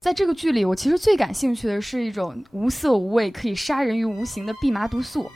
在这个剧里，我其实最感兴趣的是一种无色无味、可以杀人于无形的蓖麻毒素。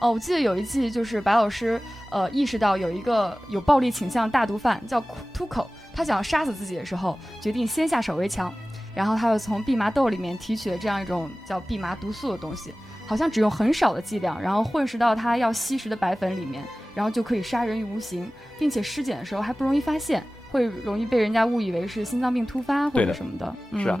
哦，我记得有一季就是白老师，呃，意识到有一个有暴力倾向大毒贩叫秃口，他想要杀死自己的时候，决定先下手为强，然后他又从蓖麻豆里面提取了这样一种叫蓖麻毒素的东西，好像只用很少的剂量，然后混食到他要吸食的白粉里面，然后就可以杀人于无形，并且尸检的时候还不容易发现。会容易被人家误以为是心脏病突发或者什么的，是啊。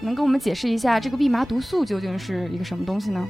能跟我们解释一下这个蓖麻毒素究竟是一个什么东西呢？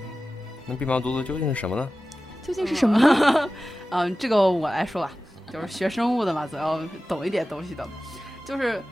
那蓖麻毒素究竟是什么呢？究竟是什么？呢？嗯，这个我来说吧，就是学生物的嘛，总要懂一点东西的。就是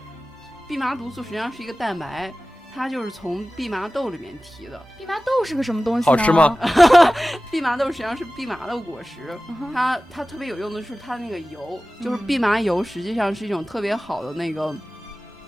蓖麻毒素实际上是一个蛋白。它就是从蓖麻豆里面提的。蓖麻豆是个什么东西？好吃吗？蓖麻豆实际上是蓖麻的果实，它它特别有用的是它那个油，就是蓖麻油，实际上是一种特别好的那个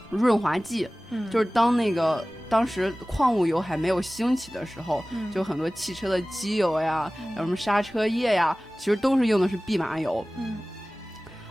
润滑剂。嗯，就是当那个当时矿物油还没有兴起的时候，就很多汽车的机油呀，有什么刹车液呀，其实都是用的是蓖麻油。嗯，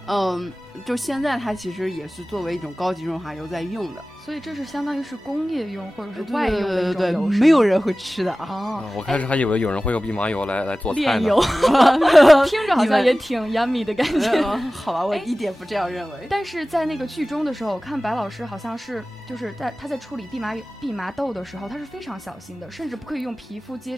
嗯，就现在它其实也是作为一种高级润滑油在用的。所以这是相当于是工业用或者是外用的一种油，没有人会吃的啊！我开始还以为有人会用蓖麻油来来做菜呢，听着好像也挺 yummy 的感觉。好吧，我一点不这样认为。但是在那个剧中的时候，我看白老师好像是就是在他在处理蓖麻蓖麻豆的时候，他是非常小心的，甚至不可以用皮肤接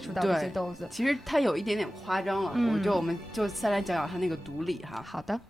触到这些豆子。其实他有一点点夸张了，我就我们就再来讲讲他那个毒理哈。好的，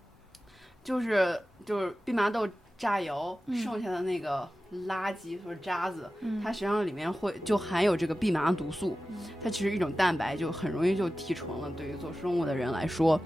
就是就是蓖麻豆榨油剩下的那个。垃圾或者渣子，它实际上里面会就含有这个蓖麻毒素，它其实一种蛋白，就很容易就提纯了。对于做生物的人来说，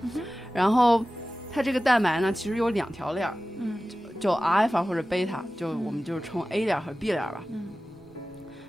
然后它这个蛋白呢，其实有两条链儿，嗯，就阿尔法或者贝塔，就我们就称 A 链和 B 链吧。嗯，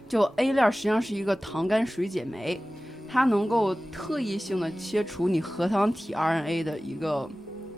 就 A 链实际上是一个糖苷水解酶，它能够特异性的切除你核糖体 RNA 的一个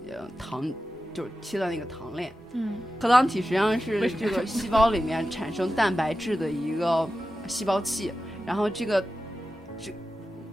呃糖。就是切断那个糖链，嗯，核糖体实际上是这个细胞里面产生蛋白质的一个细胞器，然后这个这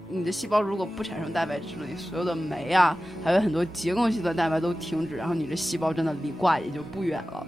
你的细胞如果不产生蛋白质了，你所有的酶啊，还有很多结构性的蛋白都停止，然后你的细胞真的离挂也就不远了。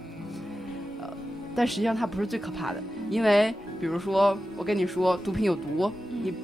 呃，但实际上它不是最可怕的，因为比如说我跟你说毒品有毒，你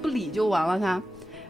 不理就完了它，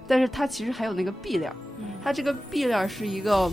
但是它其实还有那个 B 链，它这个 B 链是一个。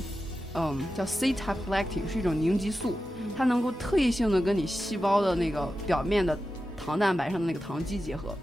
嗯，叫 C-type lectin，是一种凝集素，它能够特异性的跟你细胞的那个表面的糖蛋白上的那个糖基结合。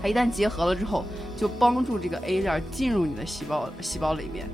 它一旦结合了之后，就帮助这个 A 链进入你的细胞细胞里面，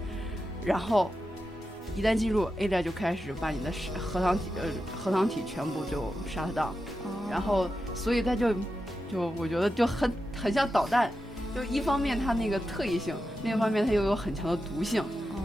然后一旦进入 A 链，就开始把你的核糖体呃核糖体全部就杀掉。然后所以它就就我觉得就很很像导弹，就一方面它那个特异性，另一方面它又有很强的毒性。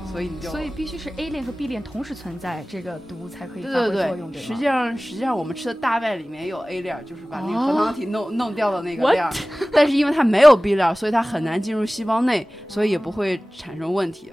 所以你就所以必须是 A 链和 B 链同时存在，这个毒才可以发挥作用。实际上，实际上我们吃的大麦里面有 A 链，就是把那个核糖体弄弄掉的那个链。但是因为它没有 B 链，所以它很难进入细胞内，所以也不会产生问题。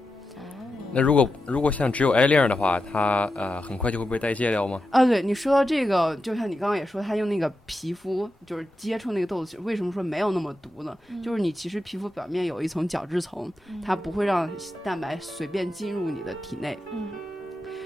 那如果如果像只有 A 链的话，它呃很快就会被代谢掉吗？啊，对你说到这个，就像你刚刚也说，它用那个皮肤就是接触那个豆子，为什么说没有那么毒呢？就是你其实皮肤表面有一层角质层，它不会让蛋白随便进入你的体内。嗯，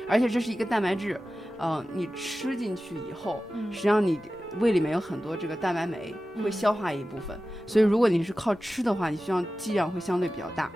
而且这是一个蛋白质，嗯，你吃进去以后，实际上你胃里面有很多这个蛋白酶会消化一部分，所以如果你是靠吃的话，你需要剂量会相对比较大，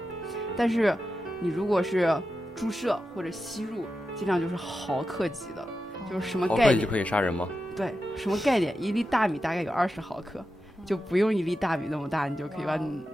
但是。你如果是注射或者吸入，剂量就是毫克级的，就是什么概念就可以杀人吗？对，什么概念？一粒大米大概有二十毫克，就不用一粒大米那么大，你就可以把你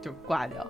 就挂掉。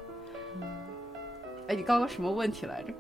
哎，你刚刚什么问题来着？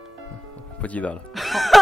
不记得了。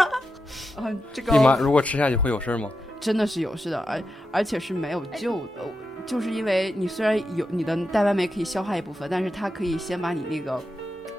嗯，这个。立马如果吃下去会有事吗？真的是有事的，而而且是没有救的，就是因为你虽然有你的蛋白酶可以消化一部分，但是它可以先把你那个。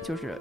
就是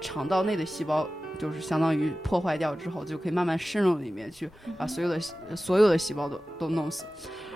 肠道内的细胞，就是相当于破坏掉之后，就可以慢慢渗入里面去，把所有的所有的细胞都都弄死。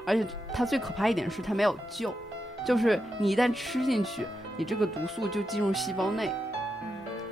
而且它最可怕一点是它没有救，就是你一旦吃进去，你这个毒素就进入细胞内，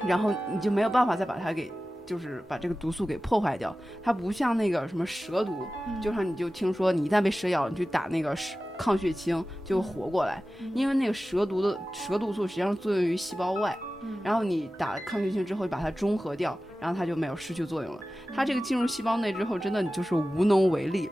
然后你就没有办法再把它给就是把这个毒素给破坏掉。它不像那个什么蛇毒，就像你就听说你一旦被蛇咬，你去打那个蛇抗血清就活过来，因为那个蛇毒的蛇毒素实际上作用于细胞外，然后你打抗血性之后把它中和掉，然后它就没有失去作用了。它这个进入细胞内之后，真的你就是无能为力。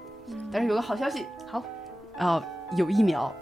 但是有个好消息，好，呃，有疫苗。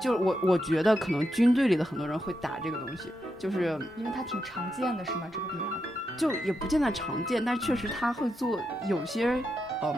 就是我，我觉得可能军队里的很多人会打这个东西，就是因为它挺常见的，是吗？这个病毒就也不见得常见，但确实它会做有些，嗯，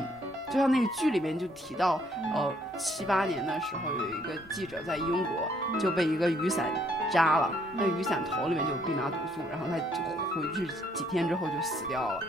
就像那个剧里面就提到，呃，七八年的时候有一个记者在英国就被一个雨伞扎了，那雨伞头里面就有蓖麻毒素，然后他就回去几天之后就死掉了。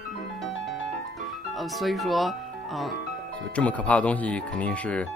呃，所以说，嗯，所以这么可怕的东西肯定是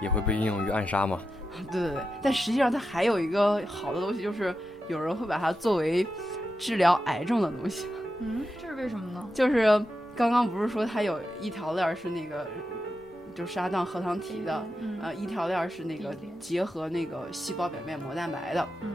也会被应用于暗杀嘛。对对对，但实际上它还有一个好的东西，就是有人会把它作为治疗癌症的东西。嗯，这是为什么呢？就是刚刚不是说它有一条链是那个就沙当核糖体的，呃，一条链是那个结合那个细胞表面膜蛋白的。嗯。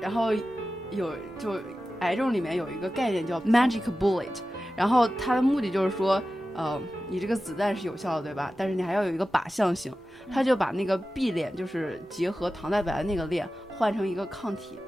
然后有就癌症里面有一个概念叫 magic bullet，然后它的目的就是说，呃，你这个子弹是有效的，对吧？但是你还要有一个靶向性。他就把那个 B 链，就是结合糖蛋白的那个链，换成一个抗体，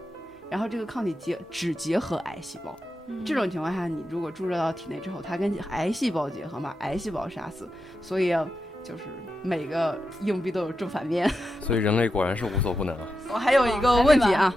然后这个抗体结只结合癌细胞。这种情况下，你如果注射到体内之后，它跟癌细胞结合，嘛癌细胞杀死。所以就是每个硬币都有正反面。所以人类果然是无所不能啊！我还有一个问题啊，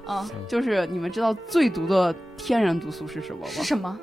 就是你们知道最毒的天然毒素是什么吗？是什么？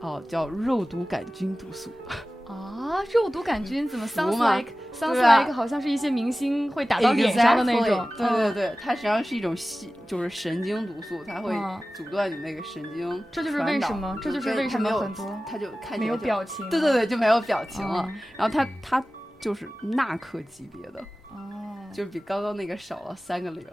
哦，叫肉毒杆菌毒素。啊，肉毒杆菌怎么 sounds like sounds like 好像是一些明星会打到脸上的那种。对对对，它实际上是一种细，就是神经毒素，它会阻断你那个神经。这就是为什么，这就是为什么很多它就看没有表情。对对对，就没有表情了。然后它它就是纳克级别的，哦，就比刚刚那个少了三个零。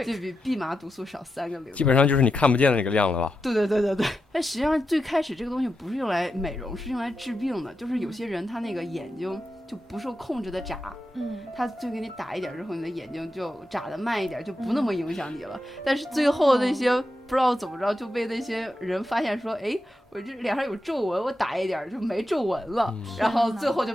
就比蓖麻毒素少三个零，基本上就是你看不见的那个量了吧？对对对对对。但实际上最开始这个东西不是用来美容，是用来治病的。就是有些人他那个眼睛就不受控制的眨，嗯，他就给你打一点之后，你的眼睛就眨的慢一点，就不那么影响你了。但是最后那些不知道怎么着就被那些人发现说，哎。我这脸上有皱纹，我打一点就没皱纹了，然后最后就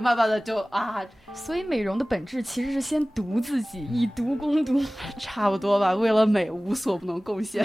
慢慢的就啊，所以美容的本质其实是先毒自己，以毒攻毒，差不多吧。为了美，无所不能贡献。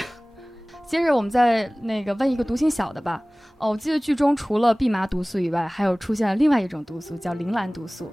接着我们再那个问一个毒性小的吧。哦，我记得剧中除了蓖麻毒素以外，还有出现了另外一种毒素叫铃兰毒素。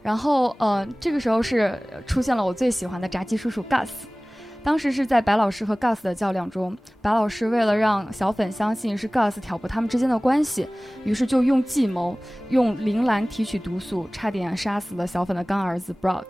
然后呃，这个时候是出现了我最喜欢的炸鸡叔叔 Gus。当时是在白老师和 Gus 的较量中，白老师为了让小粉相信是 Gus 挑拨他们之间的关系，于是就用计谋，用铃兰提取毒素，差点杀死了小粉的干儿子 Brock。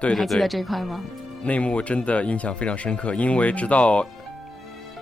对对对，你还记得这一块吗？内幕真的印象非常深刻，因为直到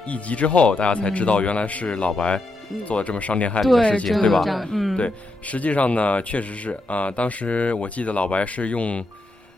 一集之后，大家才知道原来是老白做了这么伤天害理的事情，对吧？嗯，对，实际上呢，确实是啊，当时我记得老白是用。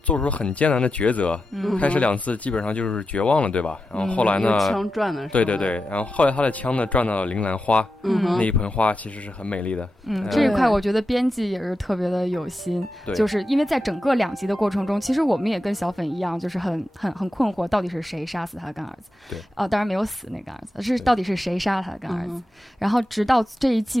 做出很艰难的抉择，开始两次基本上就是绝望了，对吧？然后后来呢？枪转的对对对，然后后来他的枪呢转到了铃兰花，那一盆花其实是很美丽的。嗯，这一块我觉得编辑也是特别的有心，就是因为在整个两集的过程中，其实我们也跟小粉一样，就是很很很困惑，到底是谁杀死他的干儿子？对，啊，当然没有死那干儿子，是到底是谁杀了他的干儿子？然后直到这一季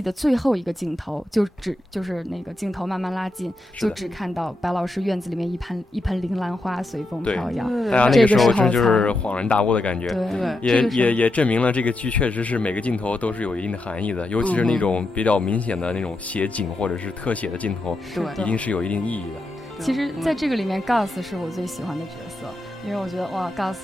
的最后一个镜头，就只就是那个镜头慢慢拉近，就只看到白老师院子里面一盆。一盆铃兰花随风飘扬，大家那个时候真就是恍然大悟的感觉，对，也也也证明了这个剧确实是每个镜头都是有一定的含义的，尤其是那种比较明显的那种写景或者是特写的镜头，对，一定是有一定意义的。其实，在这个里面，Gus 是我最喜欢的角色。因为我觉得哇，Gus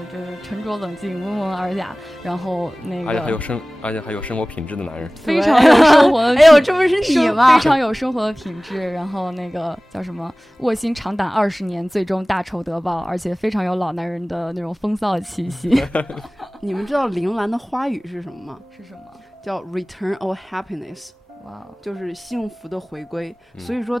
就是沉着冷静、温文尔雅，然后那个而且还有生，而且还有生活品质的男人，非常有生活的。哎呦，这不是你吗？非常有生活的品质，然后那个叫什么？卧薪尝胆二十年，最终大仇得报，而且非常有老男人的那种风骚的气息。你们知道铃兰的花语是什么吗？是什么？叫 Return of Happiness。哇，就是幸福的回归。所以说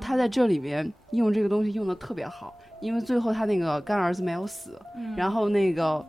他在这里面用这个东西用的特别好。因为最后他那个干儿子没有死，然后那个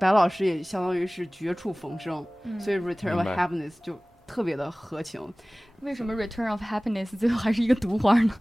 白老师也相当于是绝处逢生，所以 Return of Happiness 就特别的合情。为什么 Return of Happiness 最后还是一个毒花呢？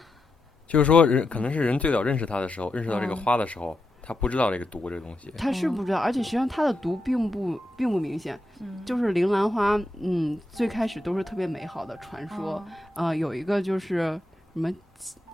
就是说人可能是人最早认识他的时候，认识到这个花的时候，他不知道这个毒这个东西。他是不知道，而且实际上它的毒并不并不明显。就是铃兰花，嗯，最开始都是特别美好的传说。呃，有一个就是什么，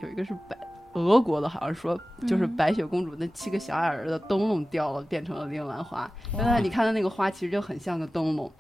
有一个是白俄国的，好像说就是白雪公主那七个小矮人的灯笼掉了，变成了铃兰花。原来你看的那个花其实就很像个灯笼。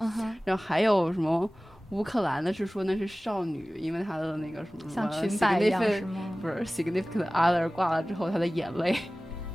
然后还有什么？乌克兰的是说那是少女，因为她的那个什么像裙摆一样是吗？不是，significant other 挂了之后，她的眼泪。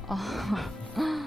哦，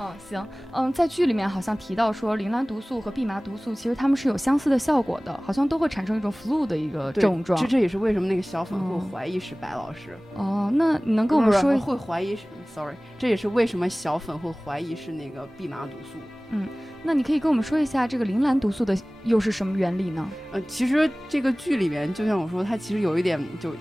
嗯，行，嗯，在剧里面好像提到说，铃兰毒素和蓖麻毒素其实它们是有相似的效果的，好像都会产生一种 flu 的一个症状。这这也是为什么那个小粉会怀疑是白老师。哦，那你能跟我们说会怀疑是？Sorry，这也是为什么小粉会怀疑是那个蓖麻毒素。嗯。那你可以跟我们说一下这个铃兰毒素的又是什么原理呢？呃，其实这个剧里面，就像我说，它其实有一点就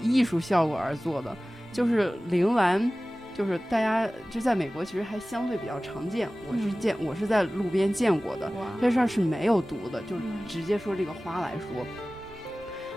艺术效果而做的，就是铃兰，就是大家就在美国其实还相对比较常见。我是见我是在路边见过的，这事儿是没有毒的，就直接说这个花来说，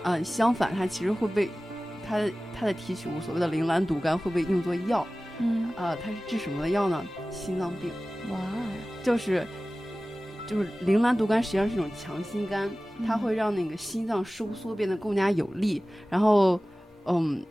嗯，相反它其实会被它它的提取物所谓的铃兰毒苷会被用作药，嗯，啊，它是治什么的药呢？心脏病。哇，就是。就是铃兰毒苷实际上是一种强心苷，它会让那个心脏收缩变得更加有力，然后，嗯，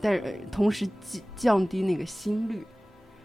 但是同时降降低那个心率。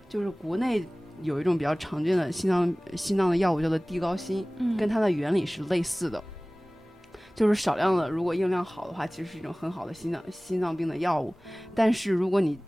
就是国内有一种比较常见的心脏心脏的药物叫做地高辛，跟它的原理是类似的。就是少量的，如果用量好的话，其实是一种很好的心脏心脏病的药物。但是如果你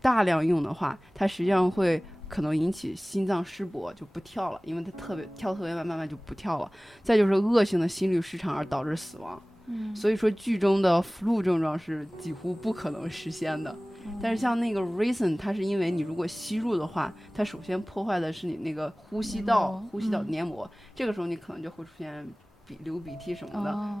大量用的话，它实际上会。可能引起心脏失搏就不跳了，因为它特别跳特别慢，慢慢就不跳了。再就是恶性的心律失常而导致死亡。嗯，所以说剧中的 flu 症状是几乎不可能实现的。但是像那个 reason，它是因为你如果吸入的话，它首先破坏的是你那个呼吸道呼吸道黏膜，这个时候你可能就会出现鼻流鼻涕什么的，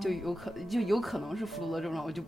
就有可就有可能是 flu 的症状。我就，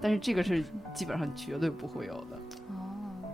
但是这个是基本上绝对不会有的。哦，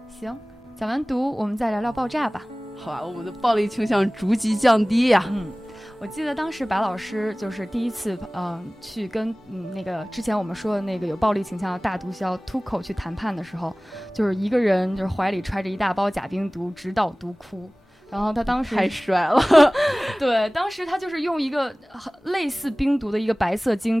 行。讲完毒，我们再聊聊爆炸吧。好吧，我们的暴力倾向逐级降低呀。嗯，我记得当时白老师就是第一次，嗯，去跟嗯那个之前我们说的那个有暴力倾向的大毒枭 Tuco 去谈判的时候，就是一个人就是怀里揣着一大包假冰毒，直捣毒窟。然后他当时太帅了，对，当时他就是用一个类似冰毒的一个白色晶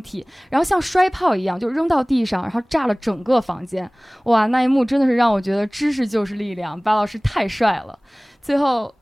体，然后像摔炮一样就扔到地上，然后炸了整个房间。哇，那一幕真的是让我觉得知识就是力量，白老师太帅了。最后，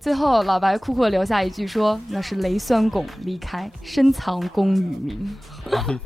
最后老白酷酷留下一句说：“那是雷酸汞离开，深藏功与名。”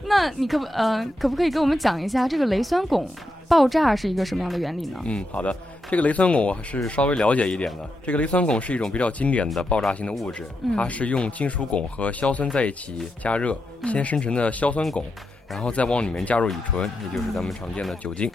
那你可不呃可不可以给我们讲一下这个雷酸汞爆炸是一个什么样的原理呢？嗯，好的。这个雷酸汞我还是稍微了解一点的。这个雷酸汞是一种比较经典的爆炸性的物质，它是用金属汞和硝酸在一起加热，先生成的硝酸汞，然后再往里面加入乙醇，也就是咱们常见的酒精，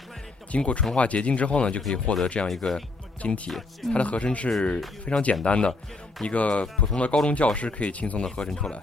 经过纯化结晶之后呢，就可以获得这样一个晶体。它的合成是非常简单的，一个普通的高中教师可以轻松的合成出来。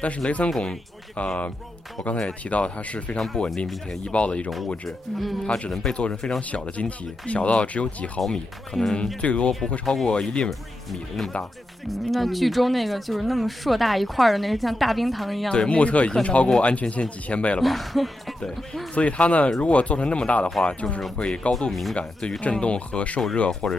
但是雷酸汞，呃。我刚才也提到，它是非常不稳定并且易爆的一种物质，它只能被做成非常小的晶体，小到只有几毫米，可能最多不会超过一粒米的那么大。嗯，那剧中那个就是那么硕大一块的那个像大冰糖一样，对，目测已经超过安全线几千倍了吧？对，所以它呢，如果做成那么大的话，就是会高度敏感，对于震动和受热或者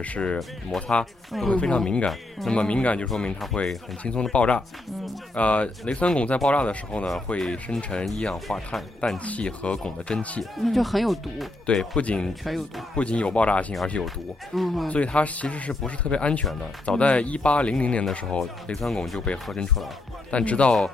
是摩擦都会非常敏感。那么敏感就说明它会很轻松的爆炸。嗯，呃，雷酸汞在爆炸的时候呢，会生成一氧化碳、氮气和汞的蒸汽，就很有毒。对，不仅全有毒，不仅有爆炸性，而且有毒。嗯，所以它其实是不是特别安全的？早在一八零零年的时候，雷酸汞就被合成出来，但直到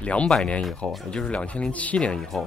两百年以后，也就是两千零七年以后。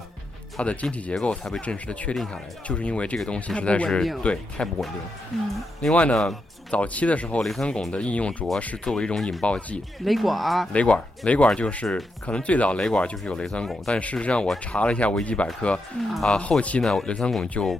它的晶体结构才被正式的确定下来，就是因为这个东西实在是对太不稳定。嗯。另外呢，早期的时候，雷酸汞的应用主要是作为一种引爆剂。雷管。雷管，雷管就是可能最早雷管就是有雷酸汞，但事实上我查了一下维基百科，啊，后期呢雷酸汞就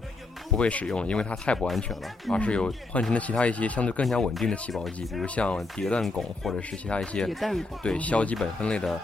不被使用了，因为它太不安全了，而是有换成了其他一些相对更加稳定的起爆剂，比如像叠氮汞或者是其他一些对硝基苯酚类的。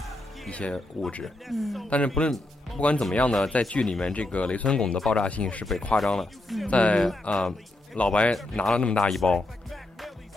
一些物质，嗯，但是不论不管怎么样呢，在剧里面这个雷村汞的爆炸性是被夸张了，在呃老白拿了那么大一包，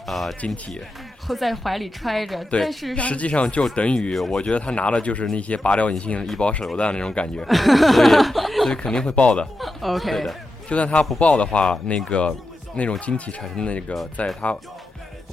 啊晶体，后在怀里揣着，对，实际上就等于我觉得他拿的就是那些拔掉引信一包手榴弹那种感觉，所以所以肯定会爆的，OK，对的，就算他不爆的话，那个那种晶体产生的那个，在它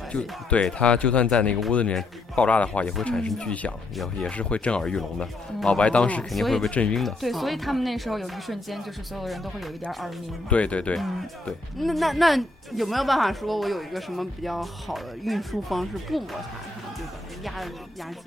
就对它就算在那个屋子里面爆炸的话，也会产生巨响，也也是会震耳欲聋的。老白当时肯定会被震晕的。对，所以他们那时候有一瞬间，就是所有人都会有一点耳鸣。对对对对。那那那有没有办法说，我有一个什么比较好的运输方式，不摩擦它，就把它压压紧？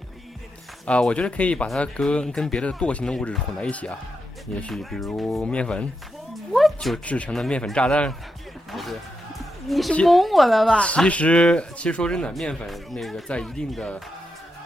啊，我觉得可以把它跟跟别的惰性的物质混在一起啊。也许比如面粉，就制成的面粉炸弹，不是？你是蒙我的吧？其实，其实说真的，面粉那个在一定的，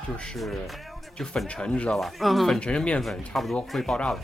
就是就粉尘，你知道吧？粉尘是面粉差不多会爆炸的，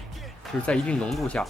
就是在一定浓度下，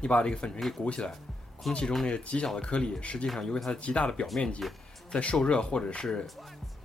你把这个粉尘给鼓起来，空气中那个极小的颗粒，实际上由于它的极大的表面积，在受热或者是。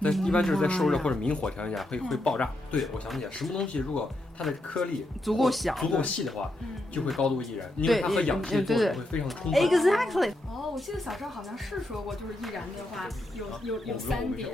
在一般就是在受热或者明火条件下会会爆炸。对，我想起来，什么东西如果它的颗粒足够小、足够细的话，就会高度易燃，因为它和氧气作用会非常充分。Exactly。哦，我记得小时候好像是说过，就是易燃的话有有有三点，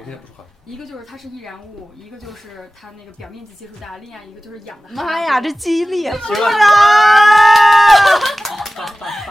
一个就是它是易燃物，一个就是它那个表面积接触大，另外一个就是氧的。妈呀，这记忆力！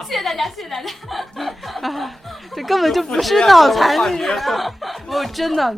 谢谢大家，谢谢大家。这根本就不是脑残女，我真的。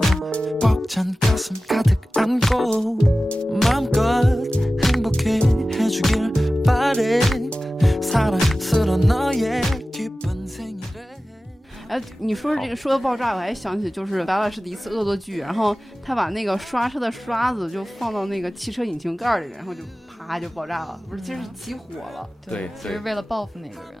哎，你说这个说爆炸，我还想起就是白老师的一次恶作剧，然后他把那个刷车的刷子就放到那个汽车引擎盖里，然后就啪就爆炸了，不是，其实是起火了。对，其实为了报复那个人。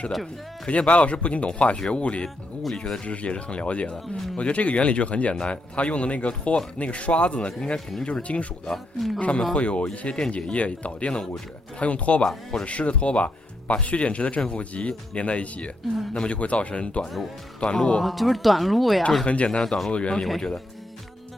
是的，可见白老师不仅懂化学、物理、物理学的知识，也是很了解的。我觉得这个原理就很简单，他用的那个拖那个刷子呢，应该肯定就是金属的，上面会有一些电解液导电的物质，他用拖把或者湿的拖把。把蓄电池的正负极连在一起，嗯，那么就会造成短路。短路就是短路呀，就是很简单的短路的原理。我觉得，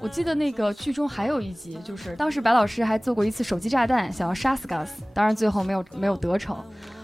我记得那个剧中还有一集，就是当时白老师还做过一次手机炸弹，想要杀死 Gus，当然最后没有没有得逞。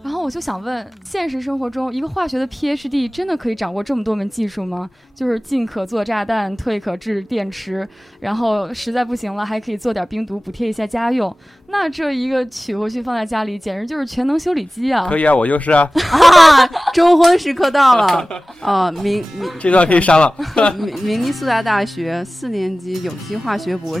然后我就想问，现实生活中一个化学的 PhD 真的可以掌握这么多门技术吗？就是进可做炸弹，退可制电池，然后实在不行了还可以做点冰毒补贴一下家用。那这一个取回去放在家里，简直就是全能修理机啊！可以啊，我就是啊。啊，中婚时刻到了啊！明明这段可以删了。明明尼苏达大学四年级有机化学博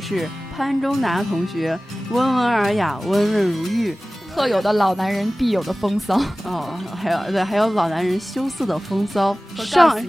士潘中达同学，温文尔雅，温润如玉。特有的老男人必有的风骚 哦，还有对，还有老男人羞涩的风骚。上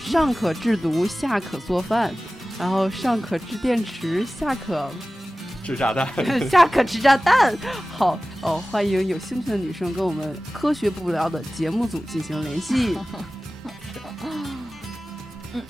上 可制毒，下可做饭，然后上可制电池，下可制炸弹，下可吃炸弹。好哦，欢迎有兴趣的女生跟我们科学不无聊的节目组进行联系。嗯，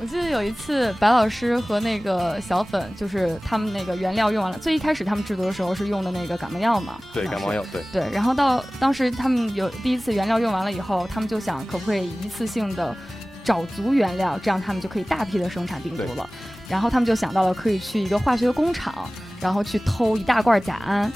我记得有一次白老师和那个小粉，就是他们那个原料用完了。最一开始他们制作的时候是用的那个感冒药嘛？对，感冒药，对。对，然后到当时他们有第一次原料用完了以后，他们就想可不可以一次性的找足原料，这样他们就可以大批的生产病毒了。然后他们就想到了可以去一个化学工厂，然后去偷一大罐甲胺。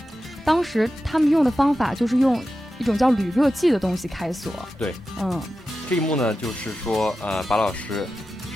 当时他们用的方法就是用一种叫铝热剂的东西开锁。对，嗯，这一幕呢，就是说，呃，白老师。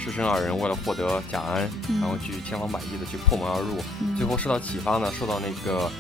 师生二人为了获得甲胺，然后去千方百计的去破门而入，最后受到启发呢，受到那个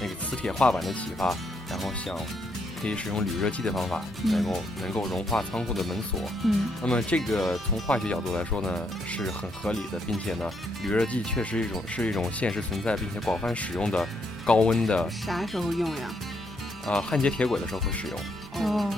那个磁铁画板的启发，然后想可以使用铝热剂的方法，能够能够融化仓库的门锁。嗯，那么这个从化学角度来说呢，是很合理的，并且呢，铝热剂确实一种是一种现实存在并且广泛使用的高温的。啥时候用呀？啊，焊接铁轨的时候会使用。哦。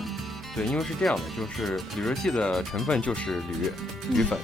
对，因为是这样的，就是铝热剂的成分就是铝、铝粉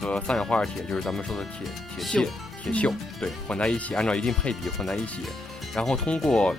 和三氧化二铁，就是咱们说的铁铁屑、铁锈，对，混在一起，按照一定配比混在一起，然后通过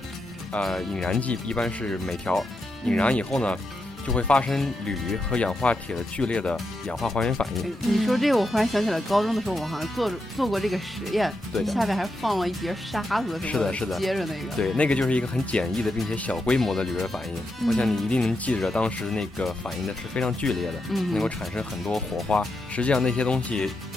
呃引燃剂，一般是镁条，引燃以后呢。就会发生铝和氧化铁的剧烈的氧化还原反应。你说这个，我忽然想起来，高中的时候我好像做做过这个实验，对，下面还放了一叠沙子，是的，是的，接着那个，对，那个就是一个很简易的并且小规模的铝热反应。我想你一定能记着，当时那个反应的是非常剧烈的，能够产生很多火花。实际上那些东西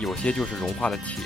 有些就是融化的铁。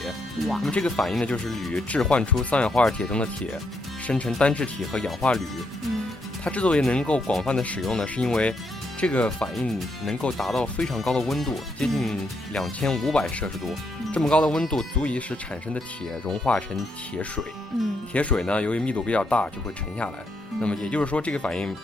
哇！那么这个反应呢，就是铝置换出三氧化二铁中的铁，生成单质体和氧化铝。嗯。它之所以能够广泛的使用呢，是因为这个反应能够达到非常高的温度，接近两千五百摄氏度。这么高的温度足以使产生的铁融化成铁水。嗯，铁水呢，由于密度比较大，就会沉下来。那么也就是说，这个反应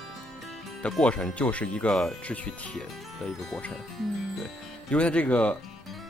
的过程就是一个制取铁的一个过程。嗯，对，因为它这个，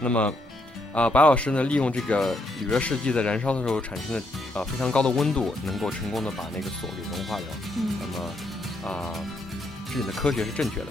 那么。啊，白老师呢，利用这个铝热试剂在燃烧的时候产生的呃非常高的温度，能够成功的把那个锁给融化掉。嗯，那么啊，这里的科学是正确的。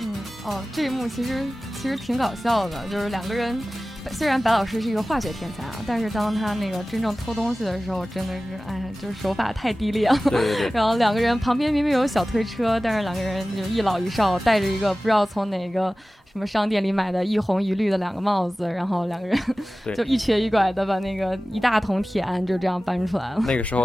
嗯，哦，这一幕其实其实挺搞笑的，就是两个人，虽然白老师是一个化学天才啊，但是当他那个真正偷东西的时候，真的是哎，就是手法太低劣了。对对对。然后两个人旁边明明有小推车，但是两个人就一老一少，带着一个不知道从哪个。什么商店里买的一红一绿的两个帽子，然后两个人 就一瘸一拐的把那个一大桶铁鞍就这样搬出来了。那个时候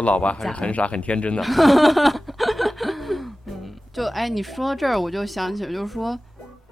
老爸还是很傻很天真的。嗯，就哎，你说到这儿我就想起，就是说。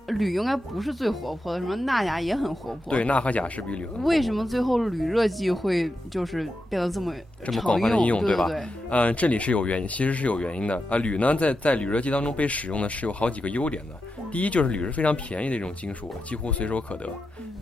铝应该不是最活泼的，什么钠钾也很活泼。对，钠和钾是比铝。为什么最后铝热剂会就是变得这么这么广泛的应用，对吧？嗯，这里是有原因，其实是有原因的啊。铝呢，在在铝热剂当中被使用的是有好几个优点的。第一，就是铝是非常便宜的一种金属，几乎随手可得。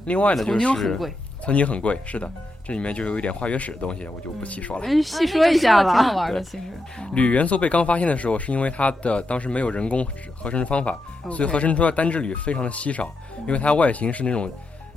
另外呢，就是很贵。曾经很贵，是的，这里面就有一点化学史的东西，我就不细说了。嗯，细说一下吧。挺好玩的，其实。铝元素被刚发现的时候，是因为它的当时没有人工合成方法，所以合成出来单质铝非常的稀少。因为它外形是那种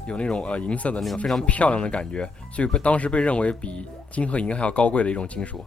有那种呃银色的那种非常漂亮的感觉，所以被当时被认为比金和银还要高贵的一种金属。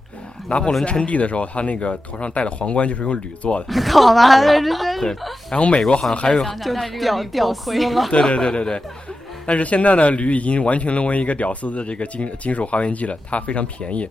拿破仑称帝的时候，他那个头上戴的皇冠就是用铝做的。好吧，对。然后美国好像还有就屌屌丝了。对对对对对。但是现在呢，铝已经完全沦为一个屌丝的这个金金属还原剂了，它非常便宜。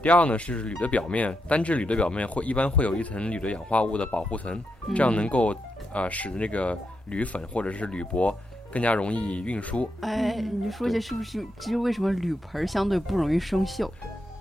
第二呢，是铝的表面，单质铝的表面会一般会有一层铝的氧化物的保护层，这样能够呃使那个铝粉或者是铝箔更加容易运输。哎，你就说一下是不是？其实为什么铝盆相对不容易生锈？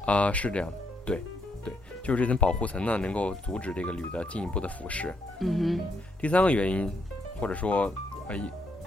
啊，是这样，对，对，就是这层保护层呢，能够阻止这个铝的进一步的腐蚀。嗯哼。第三个原因，或者说呃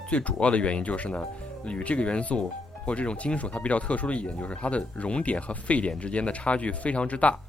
最主要的原因就是呢。铝这个元素或这种金属，它比较特殊的一点就是它的熔点和沸点之间的差距非常之大。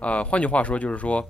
呃，换句话说就是说，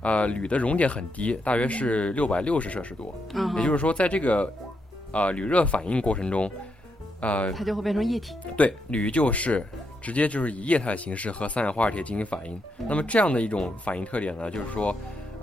呃，铝的熔点很低，大约是六百六十摄氏度。嗯。也就是说，在这个呃铝热反应过程中，呃，它就会变成液体。对，铝就是直接就是以液态的形式和三氧化二铁进行反应。那么这样的一种反应特点呢，就是说。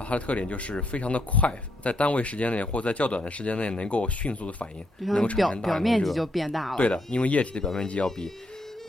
它的特点就是非常的快，在单位时间内或在较短的时间内能够迅速的反应，能够表表面积就变大了。对的，因为液体的表面积要比，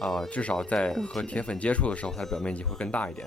啊，至少在和铁粉接触的时候，它的表面积会更大一点。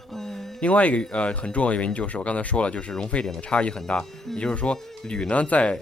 另外一个呃很重要的原因就是我刚才说了，就是熔沸点的差异很大。也就是说，铝呢在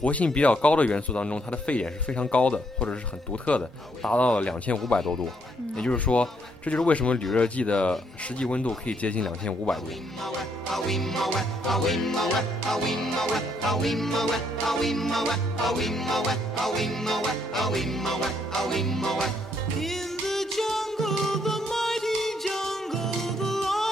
活性比较高的元素当中，它的沸点是非常高的，或者是很独特的，达到了两千五百多度。也就是说。这就是为什么铝热剂的实际温度可以接近两千五百度。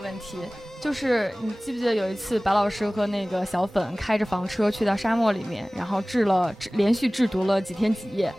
问题就是，你记不记得有一次白老师和那个小粉开着房车去到沙漠里面，然后制了连续制毒了几天几夜。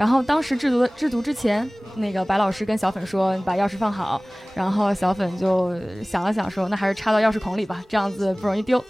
然后当时制毒制毒之前，那个白老师跟小粉说：“你把钥匙放好。”然后小粉就想了想说：“那还是插到钥匙孔里吧，这样子不容易丢。”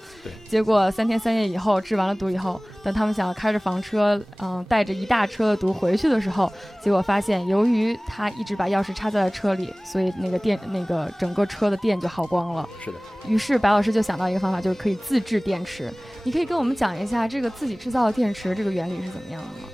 结果三天三夜以后制完了毒以后，等他们想要开着房车，嗯，带着一大车的毒回去的时候，结果发现由于他一直把钥匙插在了车里，所以那个电那个整个车的电就耗光了。是的。于是白老师就想到一个方法，就是可以自制电池。你可以跟我们讲一下这个自己制造的电池这个原理是怎么样的吗？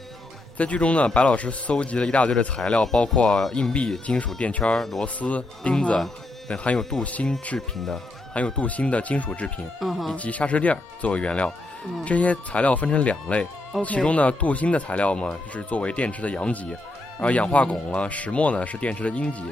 在剧中呢，白老师搜集了一大堆的材料，包括硬币、金属垫圈、螺丝、钉子等含有镀锌制品的、含有镀锌的金属制品，以及砂石垫作为原料。这些材料分成两类，其中呢，镀锌的材料嘛是作为电池的阳极，而氧化汞呢、石墨呢是电池的阴极。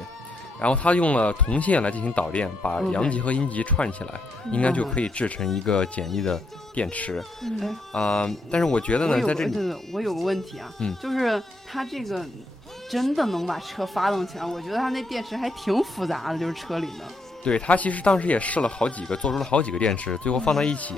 然后他用了铜线来进行导电，把阳极和阴极串起来，应该就可以制成一个简易的电池。嗯，啊，但是我觉得呢，在这里，我有个问题啊，嗯，就是它这个真的能把车发动起来？我觉得它那电池还挺复杂的，就是车里的。对它其实当时也试了好几个，做出了好几个电池，最后放在一起。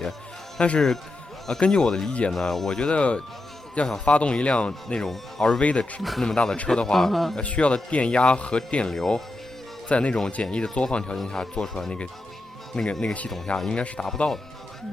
但是，呃，根据我的理解呢，我觉得要想发动一辆那种 RV 的那么大的车的话，呃，需要的电压和电流，在那种简易的作坊条件下做出来那个那个那个系统下，应该是达不到的。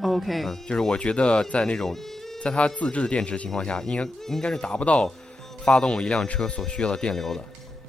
OK，嗯，就是我觉得在那种在它自制的电池情况下，应该应该是达不到发动一辆车所需要的电流的。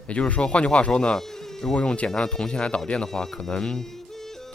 也就是说，换句话说呢，如果用简单的铜线来导电的话，可能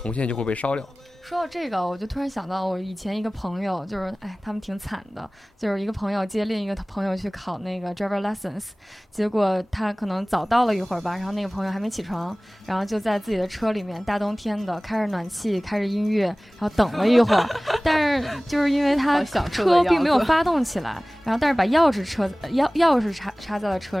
铜线就会被烧掉。说到这个，我就突然想到，我以前一个朋友，就是哎，他们挺惨的，就是一个朋友接另一个朋友去考那个 driver lessons，结果他可能早到了一会儿吧，然后那个朋友还没起床，然后就在自己的车里面，大冬天的开着暖气，开着音乐，然后等了一会儿，但是就是因为他车并没有发动起来，然后但是把钥匙车钥钥匙插插在了车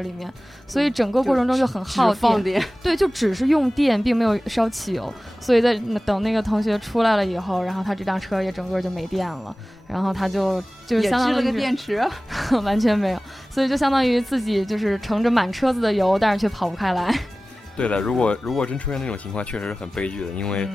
里面，所以整个过程中就很耗电，对，就只是用电，并没有烧汽油，所以在等那个同学出来了。以后，然后他这辆车也整个就没电了，然后他就就相当于了个电池，完全没有，所以就相当于自己就是乘着满车子的油，但是却跑不开来。对的，如果如果真出现那种情况，确实是很悲剧的，因为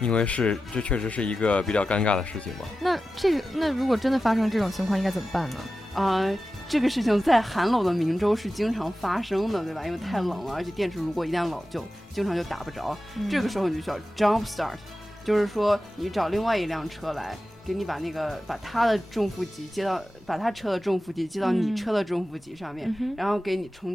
因为是这确实是一个比较尴尬的事情吧。那这个那如果真的发生这种情况，应该怎么办呢？啊，这个事情在寒冷的明州是经常发生的，对吧？因为太冷了，而且电池如果一旦老旧，经常就打不着。这个时候你就需要 jump start。就是说，你找另外一辆车来，给你把那个把他的正负极接到，把他车的正负极接到你车的正负极上面，然后给你充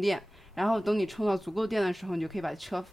电，然后等你充到足够电的时候，你就可以把车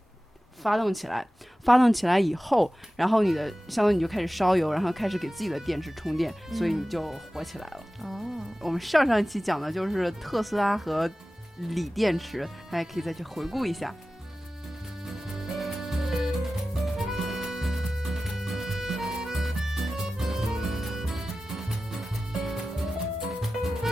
发动起来。发动起来以后，然后你的相当于你就开始烧油，然后开始给自己的电池充电，所以你就火起来了。哦，我们上上一期讲的就是特斯拉和锂电池，大家可以再去回顾一下。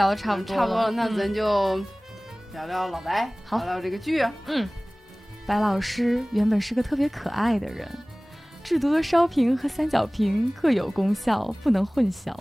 聊的差不多，差不多了，那咱就聊聊老白，好聊聊这个剧。嗯，白老师原本是个特别可爱的人，制毒的烧瓶和三角瓶各有功效，不能混淆。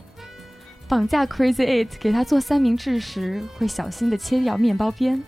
绑架 Crazy Eight 给他做三明治时，会小心的切掉面包边；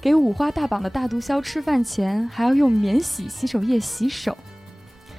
给五花大绑的大毒枭吃饭前，还要用免洗洗手液洗手。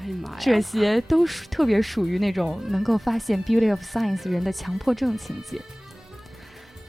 哎呀妈呀！这些都是特别属于那种能够发现 Beauty of Science 人的强迫症情节。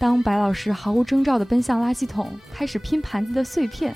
当白老师毫无征兆地奔向垃圾桶，开始拼盘子的碎片，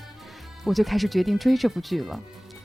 我就开始决定追这部剧了。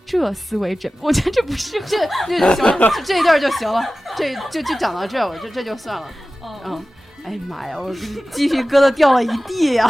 这思维缜，我觉得这不是这这就行了，这一段就行了，这就就讲到这，我这这就算了。嗯，哎呀妈呀，我鸡皮疙瘩掉了一地呀！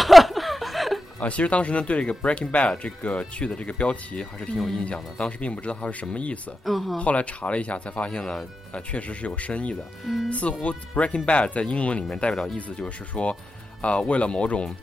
啊，其实当时呢，对这个《Breaking Bad》这个剧的这个标题还是挺有印象的。当时并不知道它是什么意思，嗯哼。后来查了一下，才发现呢，呃，确实是有深意的。嗯似乎《Breaking Bad》在英文里面代表的意思就是说，啊，为了某种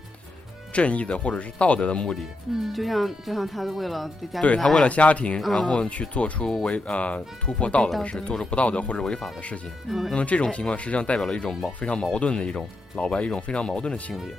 正义的或者是道德的目的，嗯，就像就像他为了对家庭，对他为了家庭，然后去做出违呃突破道德的事，做出不道德或者违法的事情。那么这种情况实际上代表了一种矛非常矛盾的一种老白一种非常矛盾的心理。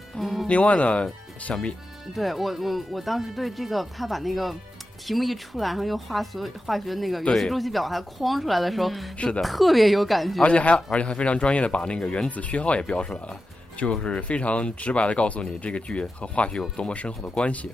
另外呢，想必。对我我我当时对这个他把那个题目一出来，然后又化所化学那个元素周期表还框出来的时候，是的，特别有感觉，而且还而且还非常专业的把那个原子序号也标出来了，就是非常直白的告诉你这个剧和化学有多么深厚的关系。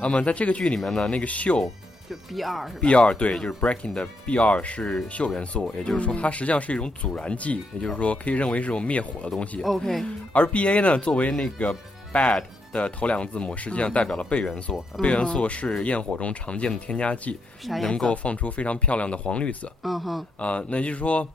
那么在这个剧里面呢，那个溴就 B 二是 B 二对，就是 breaking 的 B 二是溴元素，也就是说它实际上是一种阻燃剂，也就是说可以认为是种灭火的东西。OK，而 B A 呢，作为那个 bad。的头两个字母实际上代表了钡元素，钡元素是焰火中常见的添加剂，能够放出非常漂亮的黄绿色。嗯哼，啊，那就是说，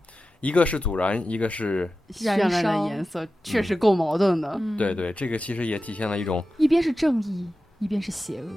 一个是阻燃，一个是绚烂的颜色，确实够矛盾的。对对，这个其实也体现了一种，一边是正义，一边是邪恶。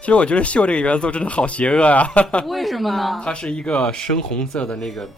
其实我觉得溴这个元素真的好邪恶啊！为什么呢？它是一个深红色的那个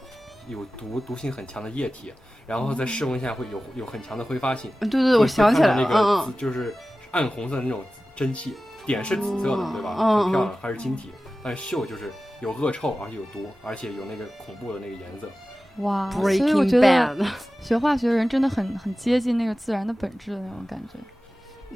有毒毒性很强的液体。然后在室温下会有有很强的挥发性。对对对，我想起来了，那个就是暗红色的那种蒸汽，点是紫色的，对吧？很漂亮，还是晶体。但是锈就是有恶臭，而且有毒，而且有那个恐怖的那个颜色。哇，所以我觉得学化学的人真的很很接近那个自然的本质的那种感觉。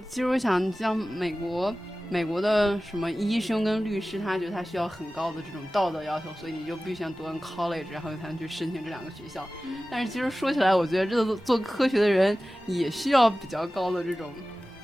其实我想，像美国。美国的什么医生跟律师，他觉得他需要很高的这种道德要求，所以你就必须要读完 college，然后才能去申请这两个学校。但是其实说起来，我觉得这个做科学的人也需要比较高的这种，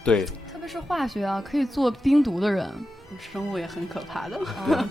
对，特别是化学啊，可以做冰毒的人，生物也很可怕的。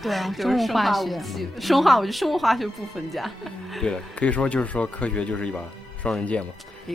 对啊，生物化学，生化，我觉得生物化学不分家。对的，可以说就是说科学就是一把双刃剑嘛。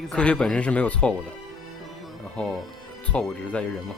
科学本身是没有错误的，然后错误只是在于人嘛。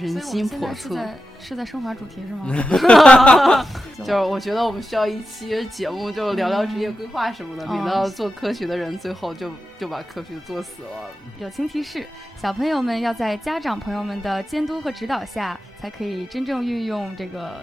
人心叵测，是在升华主题是吗？就是我觉得我们需要一期节目，就聊聊职业规划什么的，免到做科学的人最后就就把科学做死了。友情提示：小朋友们要在家长朋友们的监督和指导下，才可以真正运用这个。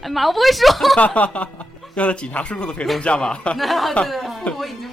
哎妈，我不会说。要在警察叔叔的陪同下吧？那 对，父母已经。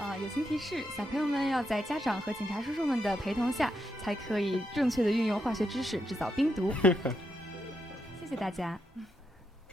啊，友情提示：小朋友们要在家长和警察叔叔们的陪同下，才可以正确的运用化学知识制造冰毒。谢谢大家。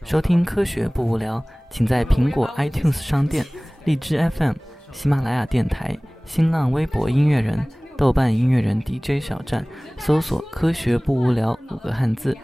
收听科学不无聊，请在苹果 iTunes 商店、荔枝 FM、喜马拉雅电台、新浪微博音乐人、豆瓣音乐人 DJ 小站搜索“科学不无聊”五个汉字。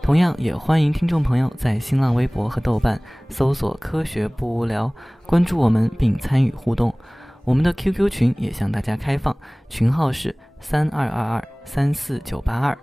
同样也欢迎听众朋友在新浪微博和豆瓣搜索“科学不无聊”，关注我们并参与互动。我们的 QQ 群也向大家开放，群号是三二二二三四九八二。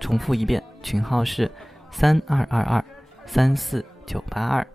重复一遍，群号是三二二二三四九八二。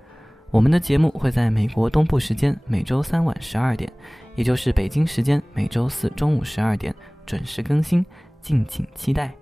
我们的节目会在美国东部时间每周三晚十二点，也就是北京时间每周四中午十二点准时更新，敬请期待。